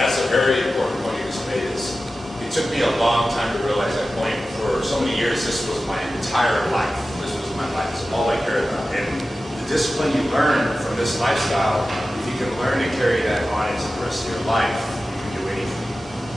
that's a very important point you just made. Is it took me a long time to realize that point. For so many years, this was my entire life. This was my life. It's all I cared about. And the discipline you learn from this lifestyle, if you can learn to carry that on into the rest of your life, you can do anything.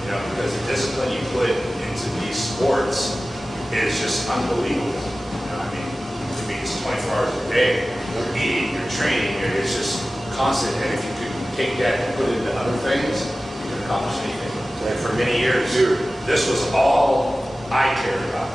You know, because the discipline you put into these sports is just unbelievable. You know, I mean, to me, it's 24 hours a day. You're eating, you're training, it's just constant. And if you could take that and put it into other things, accomplish anything. And for many years, this was all I cared about.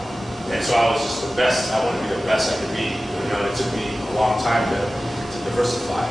And so I was just the best, I wanted to be the best I could be. You know, it took me a long time to, to diversify,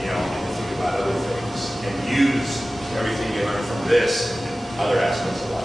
you know, and think about other things and use everything you learn from this in other aspects of life.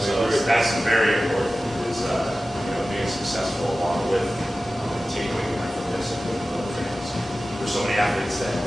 So that's very important, is, uh, you know, being successful along with um, continuing to learn from this and doing other things. There's so many athletes that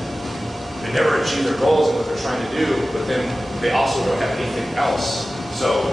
never achieve their goals and what they're trying to do, but then they also don't have anything else. So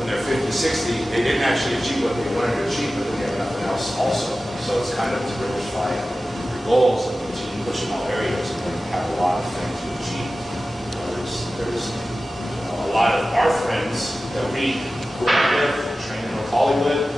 when they're 50, 60, they didn't actually achieve what they wanted to achieve, but then they have nothing else also. So it's kind of to diversify your goals and continue pushing all areas and have a lot of things to achieve. You know, there's, there's you know, a lot of our friends that we grew up with, trained in Hollywood,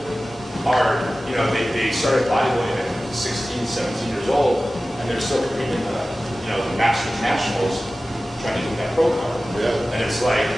are, you know, they, they started bodybuilding at 16, 17 years old, and they're still competing in the, you know, the Masters Nationals, trying to get that pro card. Yeah. And it's like,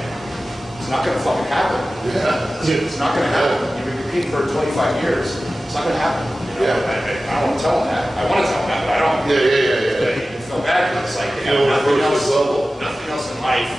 it's not gonna fucking happen. Yeah. It's not gonna happen. You've been competing for 25 years. It's not gonna happen. You know? Yeah. I, I, I don't tell them that. I wanna tell them that, but I don't. Yeah, yeah, yeah, But yeah. you feel bad because it's like, they You have nothing else, bubble. nothing else in life.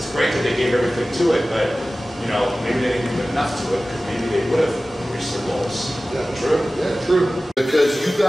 It's great that they gave everything to it, but, you know, maybe they didn't give enough to it, because maybe they would have reached their goals. Yeah, true. Yeah, true.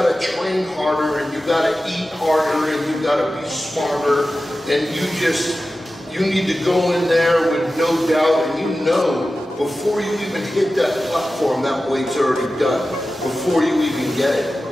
You gotta train harder and you gotta eat harder and you gotta be smarter and you just, you need to go in there with no doubt and you know before you even hit that platform, that weight's already done. Before you even get it,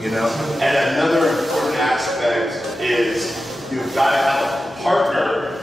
you know? And another important aspect is you've got to have a partner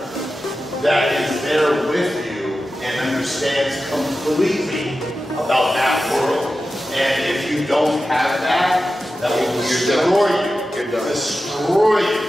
that is there with you and understands completely about that world. And if you don't have that, that will You're destroy you. You're done. Destroy you.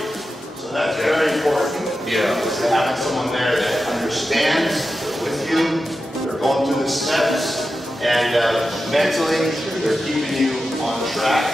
So that's very important. Yeah. Is having someone there that understands with you, they're going through the steps, and uh, mentally, they're keeping you on track.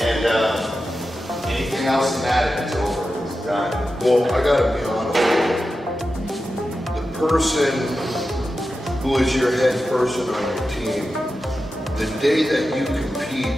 And uh, anything else than that, it's over, it's done. Well, I gotta be honest. The person who is your head person on your team, the day that you compete,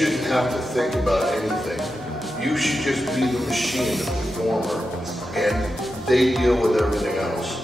shouldn't have to think about anything. You should just be the machine, the performer, and they deal with everything else.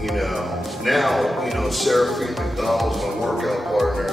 You know, now, you know, Seraphine McDonald's my workout partner.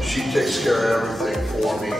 She takes care of everything for me.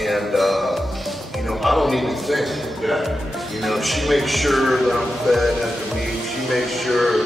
And, uh, you know, I don't even think. Yeah. You know, she makes sure that I'm fed the meet. She makes sure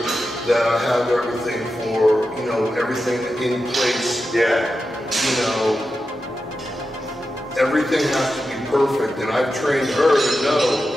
that I have everything for, you know, everything in place. Yeah. You know, everything has to be perfect, and I've trained her to know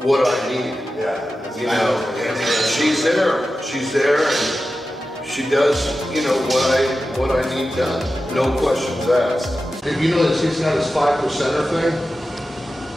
what I need. Yeah. You know, and, and she's there. She's there, and she does, you know, what I what I need done. No questions asked. And you know that she's got this five percenter thing.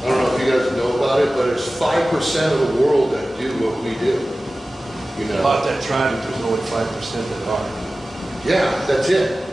I don't know if you guys know about it, but it's five percent of the world that do what we do. You know. About that tribe, there's only five percent that are. Yeah, that's it.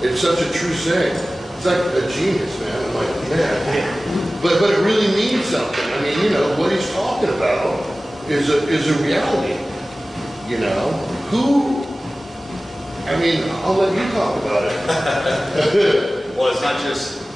It's such a true saying. It's like a genius, man. I'm like, man. But but it really means something. I mean, you know, what he's talking about is a is a reality. You know, who? I mean, I'll let you talk about it. Well, it's not just,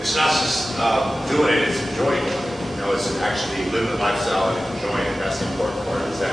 it's not just um, doing it, it's enjoying it. You know, it's actually living the lifestyle and enjoying it. That's the important part is that,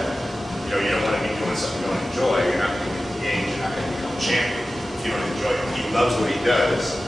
you know, you don't want to be doing something you don't enjoy. You're not going to be engaged, you're not going to become a champion if you don't enjoy it. He loves what he does.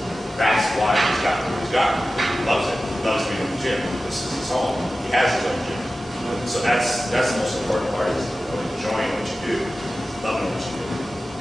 Why he's gotten what he's gotten. He loves it. He loves being in the gym. This is his home. He has his own gym. So that's, that's the most important part is you enjoying what you do, loving what you do.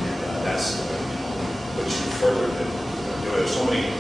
And uh, that's, you know, what you further than you know, do it. There's so many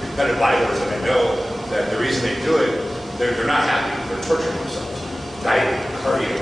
competitive bodybuilders that I know that the reason they do it, they're, they're not happy. They're torturing themselves. Dieting, cardio.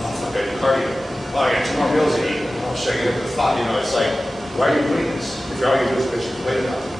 Oh, fuck, I do cardio. Oh, I got two more meals to eat. Oh, should I get up at five? You know, it's like, why are you doing this? If all you do is bitch complain about it. You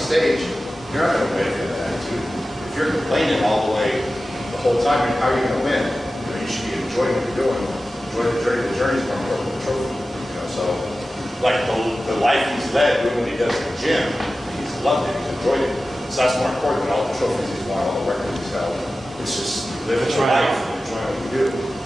stage, you're not going to benefit from that attitude. If you're complaining all the way the whole time, and how are you gonna win? You know, you should be enjoying what you're doing, enjoy the journey, the journey's more important than the trophy, you know, so, like, the, the life he's led, doing what he does in the gym, he's loved it, he's enjoyed it. So that's more important than all the trophies he's won, all the records he's held. It's just living your life enjoying what you do.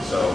So,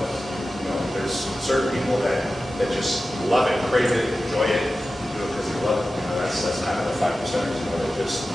you know, there's certain people that, that just love it, crave it, enjoy it, do it because they love it. You know, that's, that's kind of the five percenters, you know, that just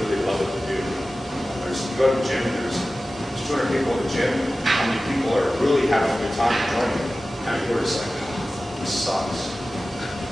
really love what they do. There's, you go to the gym, there's, there's two hundred people in the gym, how many people are really having a good time enjoying it? How many people are just like, "Oh, this sucks.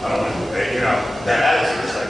I don't want to do it, you know, that attitude is like,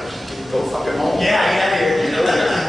go fucking home. Yeah, yeah, yeah. You know,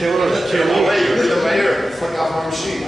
Kill Kill me, you're the mayor, fuck off my machine.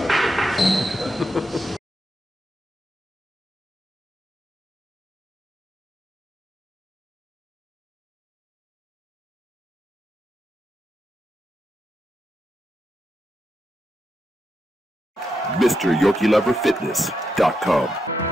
MrYorkieLoverFitness.com.